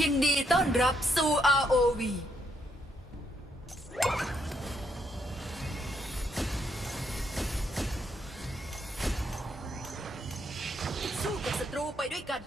ยินดีต้อนรับสู่ ROV สู้กับศัตรูไปด้วยกัน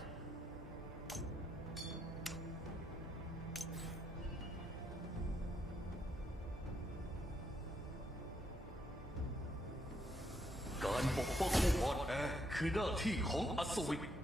การปกป้องผู้อ่อนแอคือหน้าที่ของอัศวิน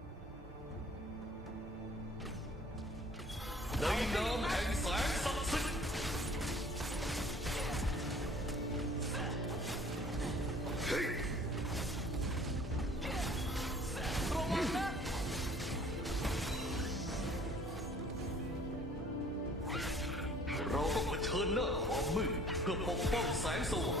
หน้าความมืดเพื่อปกป้องแสงสว่าง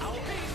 เอาให้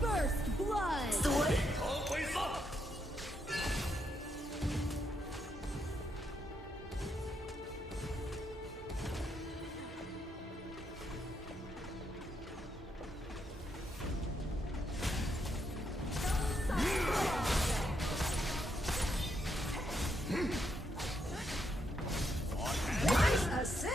First blood.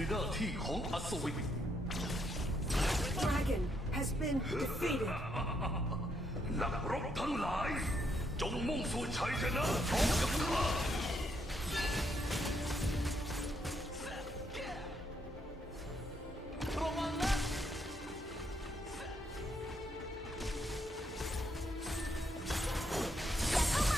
คือหน้าที่ของอัศวิน Dragon has been defeated. นักรบทั้งหลาย จงมุ่งสู่ชัยชนะพร้อมกับข้า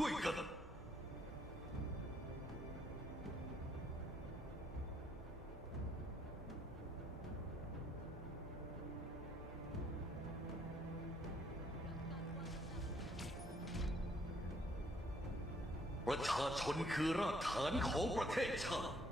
ด้วยกัน ประชาชนคือรากฐานของประเทศชาติ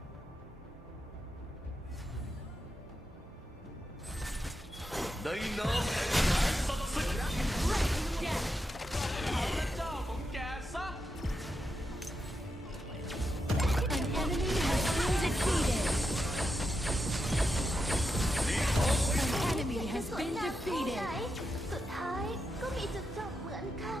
been งามแค่ไหน defeated. สุดท้ายก็มีจุดจบเหมือนกัน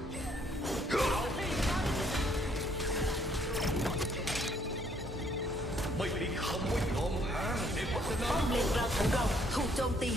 ไม่มีคำว่ายอมแพ้ในพัฒนาป้อมเลนกลางของเราถูกโจมตี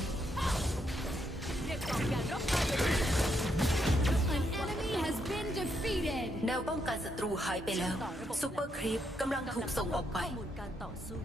An enemy has been defeated. แนวป้องกันศัตรูหายไปแล้วซูเปอร์ครีปกำลังถูกส่งออกไปข้อมูลการต่อสู้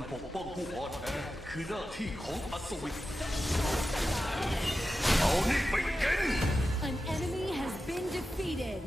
การปกป้องผู้อ่อนแอคือหน้าที่ของอัศวิน เอานี่ไปกิน An enemy has been defeated.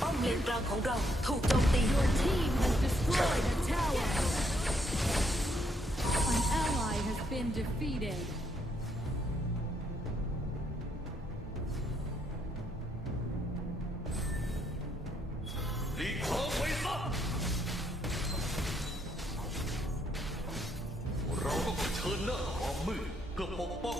ป้อมเลนกลางของเราถูกโจมตี Your team has destroyed a tower. An ally has been defeated.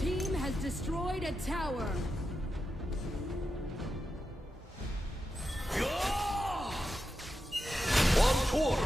Team has destroyed a tower. One คว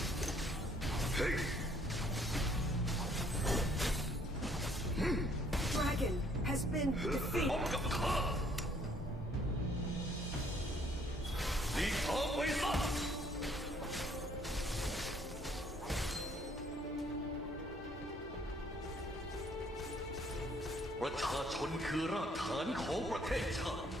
ประชาชนคือรากฐานของประเทศชาติ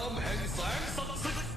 ามแห่งแสงศักดิ์สิทธิ์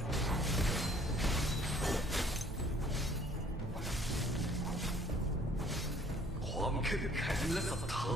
ความเข้มแข็งและศรัทธา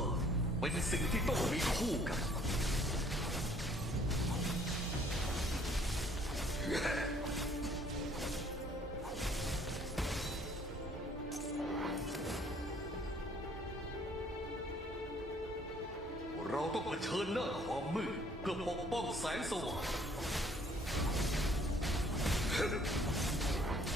เป็นสิ่งที่ต้องมีคู่กัน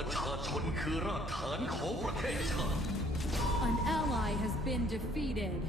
ประชาชนคือรากฐานของประเทศชาติ An ally has been defeated.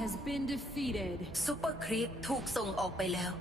Has been defeated. ซูเปอร์ครีปถูกส่งออกไปแล้ว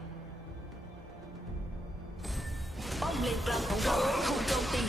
ป้อมเลนกลางของเราถูกโจมตี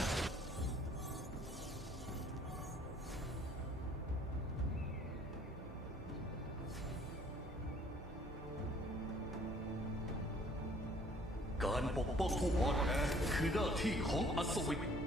การปกป้องผู้อ่อนแอคือหน้าที่ของอัศวินป้อมเลน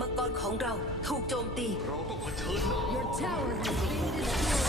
มังกรของเราถูกโจมตี เราต้องเผชิญหน้า Your tower has been destroyed.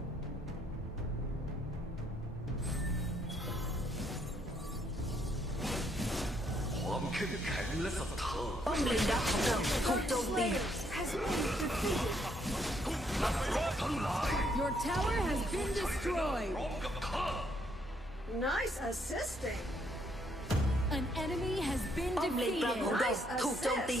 ราถูกโจมตี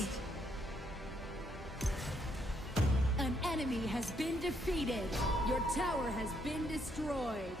An enemy has been defeated. Your tower has been destroyed.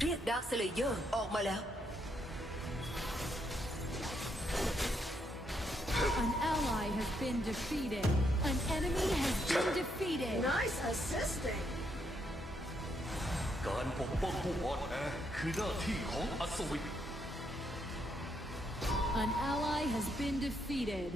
เรียก ดาร์คสเลเยอร์ออกมาแล้ว An ally has been defeated. An enemy has been defeated. Nice assisting. การปกป้องผู้อ่อนแอคือหน้าที่ของอัศวิน An ally has been defeated.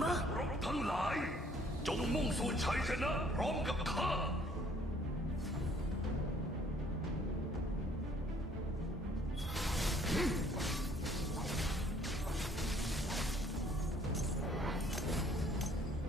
ดีมากรบทั้งหลาย จงมุ่งสู่ชัยชนะพร้อมกับข้า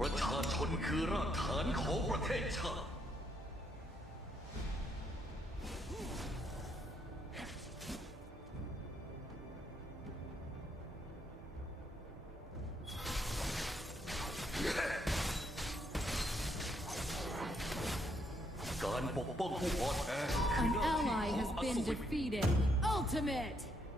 ประชาชนคือรากฐานของประเทศชาติ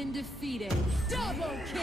been defeated. Double kill.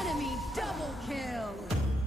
Enemy double kill.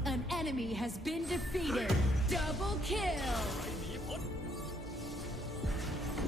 An enemy has been defeated. Double kill.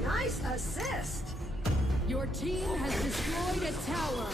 Nice assist. Your team has destroyed a tower.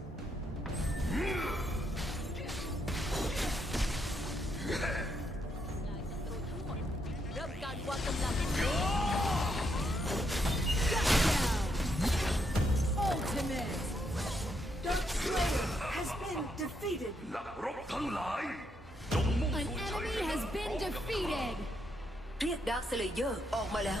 เลเยอร์ออกมาแล้ว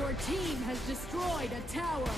Your team has destroyed a tower.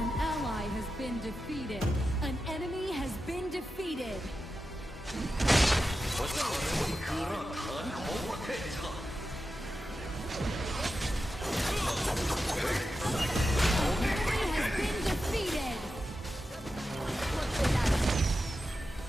An ally has been defeated. An enemy has been defeated. ประชาชนคือรากฐานของประเทศชาติ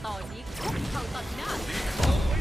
ตอนนี้คุกเข่าต่อหน้า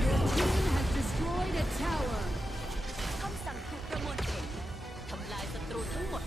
Your team has destroyed a tower. คำสั่งถูกประมวลผลทำลายศัตรูทั้งหมด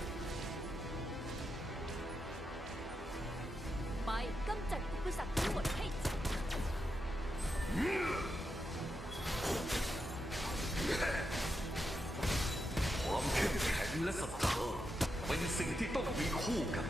ไปกำจัดอุปสรรคทั้งหมดให้ความเข้มแข็งและศรัทธาเป็นสิ่งที่ต้องมีคู่กัน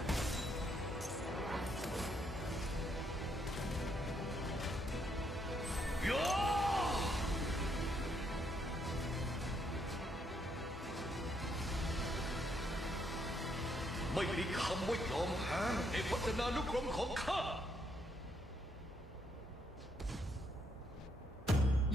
ในพัฒนานุกรมของข้า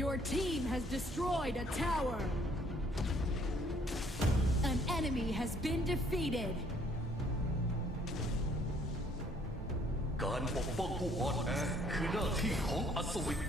Your team has destroyed a tower. An enemy has been defeated. การปกป้องผู้อ่อนแอคือหน้าที่ของอัศวิน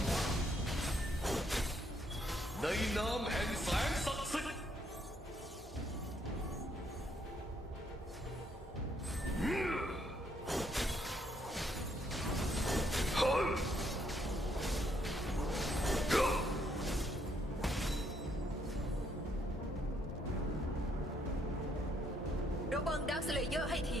ยอร์ให้ที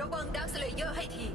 ระวังดักสเลเยอร์ให้ที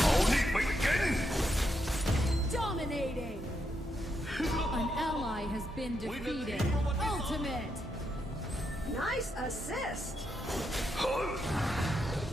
เอานี่ไปกิน Dominating! An ally has been defeated. Ultimate! Nice assist. ควา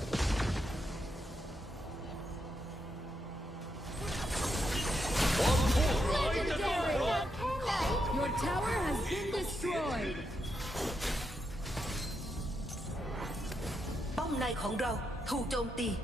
công ty.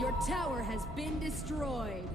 Your tower has been destroyed.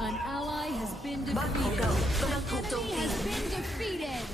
An ally has been defeated. An enemy has been defeated.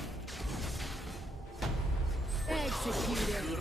Executed.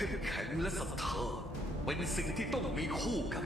เข้มแข็งและศรัทธาเป็นสิ่งที่ต้องมีคู่กัน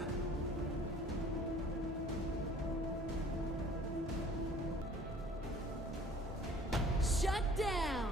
Shut down.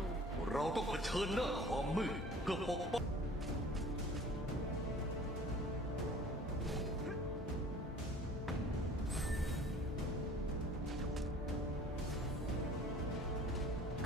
เราต้องเผชิญหน้าความมืดเพื่อปกป้อง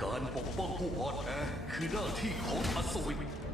การปกป้องผู้อ่อนแอคือหน้าที่ของอัศวิน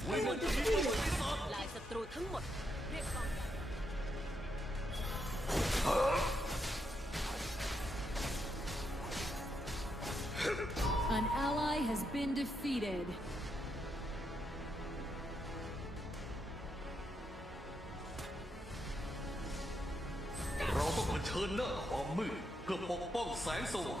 ชิญหน้าความมืดเพื่อปกป้องแสงสว่าง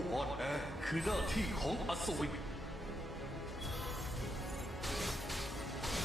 ู้อ่อนแอคือหน้าที่ของอสุวิน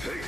เฮ้ย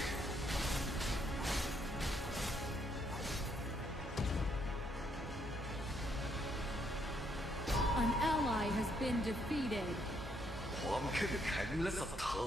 ความเข้มแข็งและศรัทธา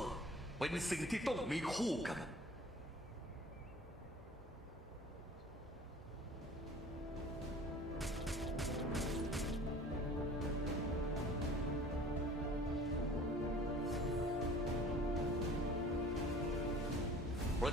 เป็นสิ่งที่ต้องมีคู่กัน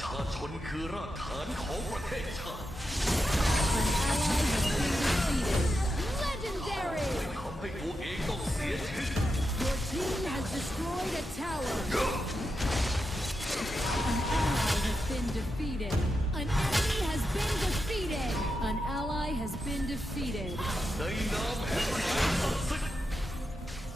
ประชาชนคือรากฐานของประเทศชาติ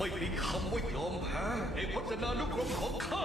ไม่มีคำว่ายอมแพ้ในพจนานุกรมของข้า